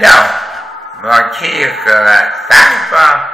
love motiva salva,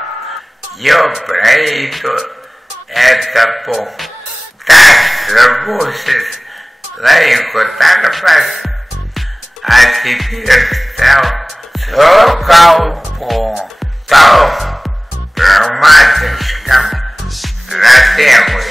yo predico esta po. Так забувшись лейку Тарпас, а теперь стал слухал по стал громадочкам стратегой.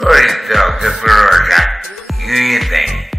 Только доброжа юидой.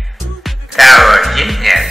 Того и нет,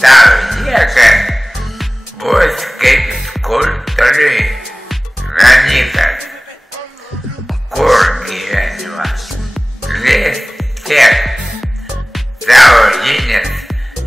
того Скажи, на Ника, корги они вас. Здесь тех,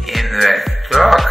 инвесток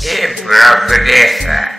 и прогресса.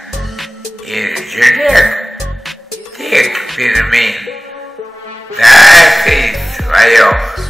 Инжелек, тик, пермин, так и свое.